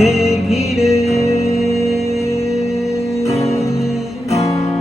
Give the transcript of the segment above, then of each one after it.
রাখে ঘিরে।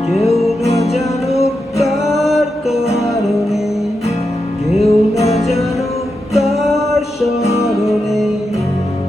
কেউ না জানুক তার কারণে, কেউ না জানুক তার স্মরণে,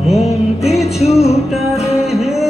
মন পিছু টানে হে।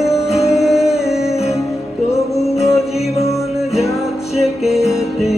তবুও জীবন যাচ্ছে কেটে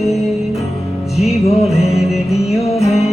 জীবনের নিয়মে।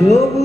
তবু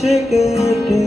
যাচ্ছে কেটে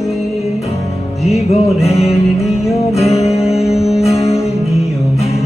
জীবনের নিয়মে নিয়মে।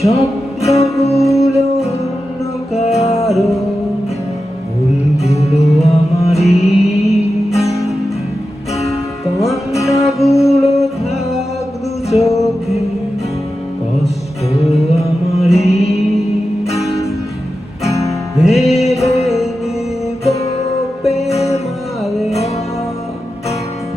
স্বপ্নগুলো অন্য কারও ভুলগুলো আমারই। কান্নাগুলো থাক দু চোখে।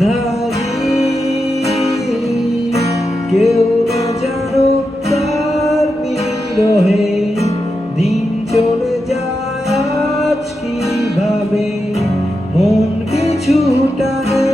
ধারি কেউ না জানুক তার দিন চলে যায় আজ কীভাবে? মন কিছু টানে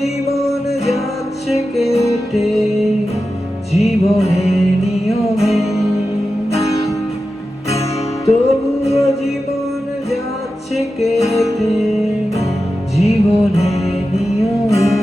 জীবন যাচ্ছে কেটে জীবনের নিয়মে। তবুও জীবন যাচ্ছে কেটে জীবনে নিয়মে